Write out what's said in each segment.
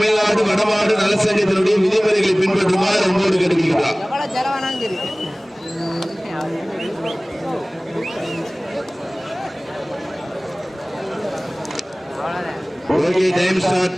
தமிழ்நாடு வடமாடு நலசங்கத்தினுடைய விதிமுறைகளை பின்பற்றுமாறு அன்போடு கேட்டுக்கொள்கிறார். ஓகே டைம் ஸ்டார்ட்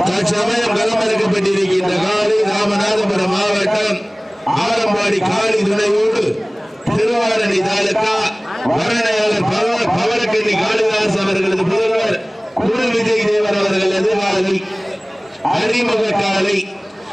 தற்சமயம் களமிறக்கப்பட்டிருக்கின்ற காலை ராமநாதபுரம் மாவட்டம் ஆலம்பாடி காளி துணையோடு திருவாரணி தாலுகா வர்ணனையாளர் பவ- பவளக்கண்ணி காளிதாஸ் அவர்களது முதல்வர் குரு விஜய் அறிமுக காலை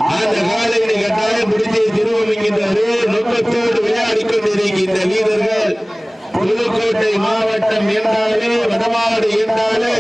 அந்த காலையினை கட்டாயம் பிடித்து திருவம் என்கின்ற ஒரே நோக்கத்தோடு விளையாடிக் கொண்டிருக்கின்ற வீரர்கள் புதுக்கோட்டை மாவட்டம் என்றாலே வடமாடு என்றாலே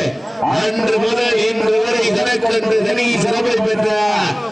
அன்று முதல் இன்று வரை தனக்கன்று தனி சிறப்பை பெற்ற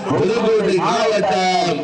புதுக்கோட்டை மாவட்டம்.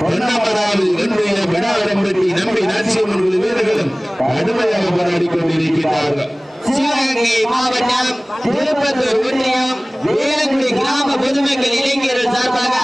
பொன்னமராவில் இன்றைய விடாரம்பட்டி நம்பி நாச்சியம்மன் குழு வீரர்களும் கடுமையாக போராடி கொண்டிருக்கிறார்கள் சிவகங்கை மாவட்டம் திருப்பத்தூர் ஒன்றியம் வேலங்குடி கிராம பொதுமக்கள் இளைஞர்கள் சார்பாக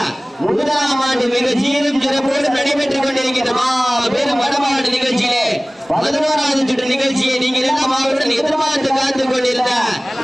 முதலாம் ஆண்டு மிக சீரும் சிறப்போடு நடைபெற்றுக் கொண்டிருக்கின்ற மாபெரும் வடமாடு நிகழ்ச்சியிலே பதினோராவது சுற்று நிகழ்ச்சியை நீங்கள் எல்லாம் அவருடன் எதிர்பார்த்து காத்துக் கொண்டிருந்த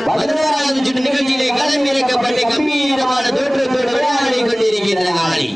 பதினோராவது சுற்று நிகழ்ச்சியிலே களம் இறக்கப்பட்டு கம்பீரமான தோற்றத்தோடு விளையாடி கொண்டிருக்கின்ற நாளை.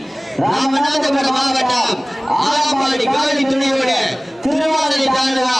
ராமநாதபுரம் மாவட்டம் ஆலம்பாடி காவலி துணையோடு திருவாரூரை தாழ்வா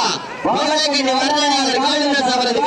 மகளக்கண்ணி வரலாறு காளிதாஸ் அவரது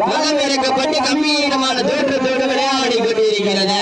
களம் இறக்கப்பட்டு கம்பீரமான தோற்றத்தோடு விளையாடி கொண்டிருக்கிறது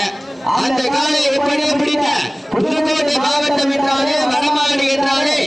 அந்த காலை எப்படியே பிடித்த புதுக்கோட்டை மாவட்டம் என்றாலே வடமாடு என்றாலே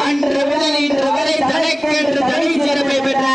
அன்று முதல் இன்று வரை தனக்கென்று தனி சிறப்பை பெற்ற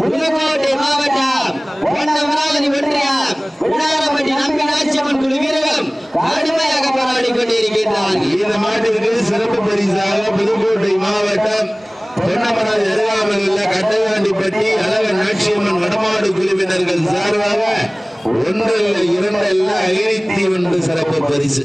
புதுக்கோட்டை மாவட்டம் ஒன்னமராவதி ஒன்றியம் விடாரப்பட்டி நம்பி நாச்சியம்மன் குழு வீரர்களும் கடுமையாக போராடி கொண்டிருக்கிறார்கள் இந்த மாட்டிற்கு சிறப்பு பரிசாக புதுக்கோட்டை மாவட்டம் பொன்னமராஜ் அருகாமையில் உள்ள கட்டையாண்டிப்பட்டி அழக நாச்சியம்மன் வடமாடு குழுவினர்கள் சார்பாக ஒன்றல்ல இரண்டல்ல ஐநூத்தி ஒன்று சிறப்பு பரிசு.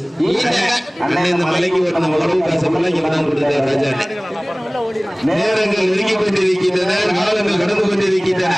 இந்த மலைக்கு ஓட்டின உறவு காசமெல்லாம் இங்க தான் கொடுத்தார் ராஜா நேரங்கள் நெருங்கிக் கொண்டிருக்கின்றன காலங்கள் கடந்து கொண்டிருக்கின்றன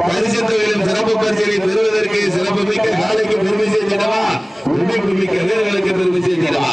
பரிசு தொழிலும் சிறப்பு பரிசலை பெறுவதற்கு சிறப்பு மிக்க காலைக்கு பெருமை செய்திடவா உரிமைக்கு மிக்க வீரர்களுக்கு பெருமை செய்திடவா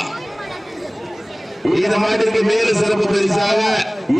இந்த மாட்டிற்கு மேலும் சிறப்பு பரிசாக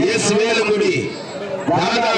எஸ் வேலுங்குடி தாதா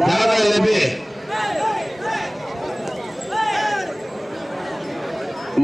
தாதா லபே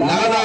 தாதா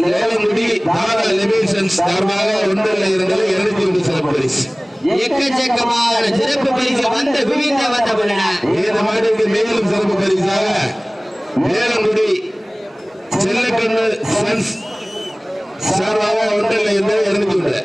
எஸ் வேலுங்குடி தாதா லெபேஷன்ஸ் சார்பாக ஒன்றில் இரண்டில் இருநூத்தி ஒன்று சிறப்பு பரிசு எக்கச்சக்கமான சிறப்பு பரிசு வந்து குவிந்த வந்த உள்ளன இந்த மாட்டிற்கு மேலும் சிறப்பு பரிசாக வேலங்குடி செல்லக்கண்ணு சன்ஸ் சார்பாக ஒன்றில் இருந்து இருநூத்தி ஒன்று.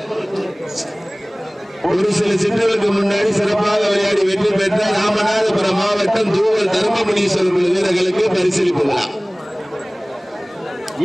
ஒரு சில சிற்றலுக்கு முன்னாடி சிறப்பாக விளையாடி வெற்றி பெற்ற ராமநாதபுரம் மாவட்டம் தூவல் தர்மமுனீஸ்வரர் குழு வீரர்களுக்கு பரிசீலிப்பு விழா.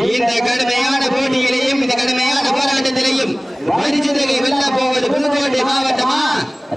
இந்த கடுமையான போட்டியிலையும் இந்த கடுமையான போராட்டத்திலையும் பரிசுதகை வெல்ல போவது புதுக்கோட்டை மாவட்டமா?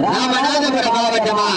ராமநாதபுரம் மாவட்டமா?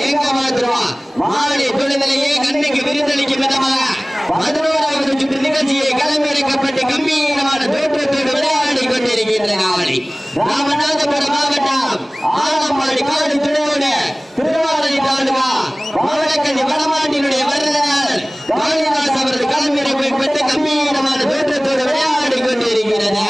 எங்க மாத்திரமா மாவட்ட தொழிலையே கண்ணுக்கு விருந்தளிக்கும் விதமாக பதினோராவது சுற்று நிகழ்ச்சியை களமிறக்கப்பட்டு கம்பீரமான தோற்றத்தோடு விளையாடி கொண்டிருக்கின்ற நாவலை ராமநாதபுரம் மாவட்டம் ஆலம்பாடி காடு துணையோடு திருவாரூரை தாலுகா மாவட்டக்கண்ணி வடமாட்டினுடைய வருடனாளர் காளிதாஸ் அவரது களமிறக்கப்பட்டு கம்பீரமான தோற்றத்தோடு விளையாடி கொண்டிருக்கிறது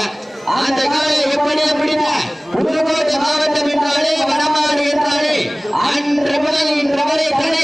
அந்த காலை எப்படியே பிடித்த புதுக்கோட்டை மாவட்டம் என்றாலே வடமாடு என்றாலே அன்று முதல் இன்று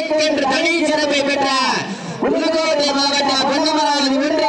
வரை தனக்கென்று தனி சிறப்பை பெற்ற புதுக்கோட்டை மாவட்டம் பொன்னமராவதி ஒன்றிய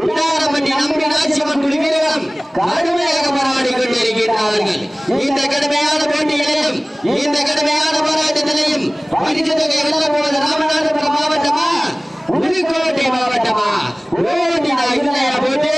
விடாரப்பட்டி நம்பி நாச்சியம்மன் குழு வீரர்களும் கடுமையாக போராடி கொண்டிருக்கிறார்கள் இந்த கடுமையான இந்த கடுமையான போராட்டத்திலையும் பரிசு தொகை வெல்ல போவது ராமநாதபுரம் மாவட்டமா? புதுக்கோட்டை மாவட்டமா? ஓட்டினா இல்லையா போட்டி?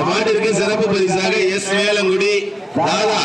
மாட்டிற்கு சிறப்பு பரிசாக எஸ் வேலங்குடி தாதா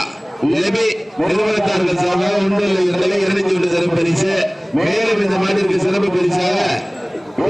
லெபி நிறுவனத்தார்கள் சார்பாக ஒன்றில் இரண்டில் இருநூத்தி ஒன்று சிறப்பு பரிசு. மேலும் இந்த மாட்டிற்கு சிறப்பு பரிசாக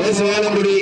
எஸ் வேலங்குடி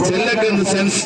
செல்லக்கந்து சென்ஸ்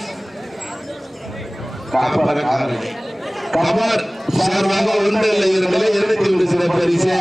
கபார் சார்பாக ஒன்றில் இரண்டில் இருநூத்தி ஒன்று சிறப்பு பரிசு.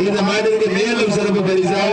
இந்த மாட்டிற்கு மேலும் சிறப்பு பரிசாக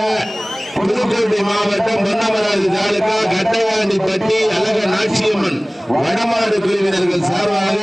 புதுக்கோட்டை மாவட்டம் பொன்னமராஜு தாலுகா கட்டையாண்டிப்பட்டி அழக நாச்சியம்மன் வடமாடு குழுவினர்கள் சார்பாக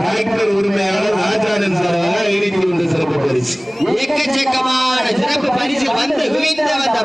டிராக்டர் உரிமையாளர் ராஜானன் சார்பாக எழுதி ஒன்று சிறப்பு பரிசு எக்கச்சக்கமான சிறப்பு பரிசு வந்து குவிந்த வந்த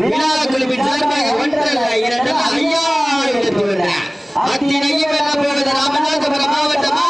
விழா குழுவின் சார்பாக ஒன்றல்ல இரண்டு ஐயாயிரத்து உள்ளன. அத்தினையும் வெல்ல ராமநாதபுரம் மாவட்டமா?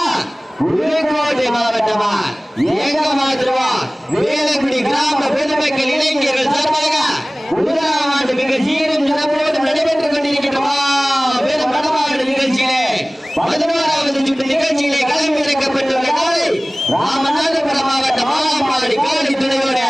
புதுக்கோட்டை மாவட்டமா? எங்க கிராம பொதுமக்கள் இளைஞர்கள் சார்பாக முதலாம் ஆண்டு மிக சீரும் சிறப்போடு நடைபெற்றுக் கொண்டிருக்கின்றமா பெரும் வடமாடு நிகழ்ச்சியிலே இரண்டாவது சுற்று நிகழ்ச்சியிலே களமிறக்கப்பட்டுள்ள காலை ராமநாதபுரம் மாவட்டம் மாலாம்பாடி காலை துணையோட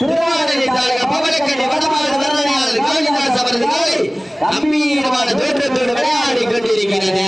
திருவாரூரை தாலுகா பவளக்கண்டி வடமாடு வர்ணனையாளர் காளிதாஸ் அவரது காலை கம்பீரமான தோற்றத்தோடு விளையாடி கொண்டிருக்கிறது.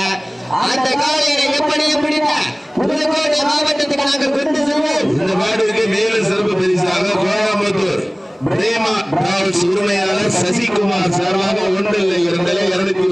அந்த காலையை எப்படி எப்படின புதுக்கோட்டை மாவட்டத்துக்கு நாங்கள் கொண்டு செல்வோம். இந்த மாடுக்கு மேலும் சிறப்பு பரிசாக கோயம்புத்தூர் பிரேமா டிராவல்ஸ் உரிமையாளர் சசிகுமார் சார்பாக ஒன்றில் இரண்டில் இருநூத்தி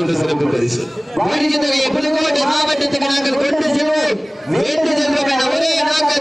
பரிசு புதுக்கோட்டை மாவட்டத்துக்கு நாங்கள் கொண்டு செல்வோம் வேண்டு செல்வோம் என ஒரே நம்பி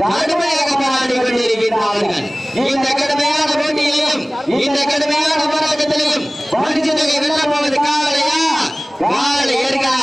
கடுமையாக போராடி இந்த கடுமையான போட்டியிலையும் இந்த கடுமையான போராட்டத்திலையும் பரிசு தொகை வெல்ல போவது காலையா காலை ஏற்கா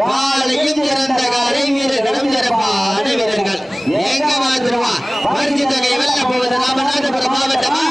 காலையும் சிறந்த காலை வீரர்களும் சிறப்பான வீரர்கள். எங்க மாத்திரமா பரிசு தொகை வெல்ல போவது ராமநாதபுரம் மாவட்டமா?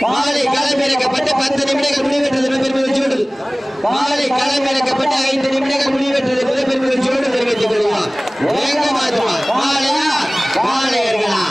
காலை களமிறக்கப்பட்டு பத்து நிமிடங்கள் முடிவெற்றது. பெருமை வச்சுவிடுது காலை களமிறக்கப்பட்டு ஐந்து நிமிடங்கள் முடிவெற்றது. பெருமை வச்சுவிடு தெரிவித்துக் கொள்வோம் ஏங்க மாத்திரமா காலையா காலையர்களா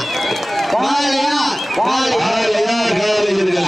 காலையா காலை காலையா காலையர்களா?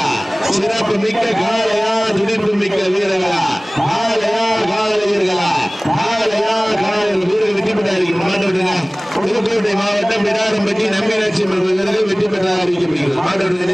சிறப்பு மிக்க காலை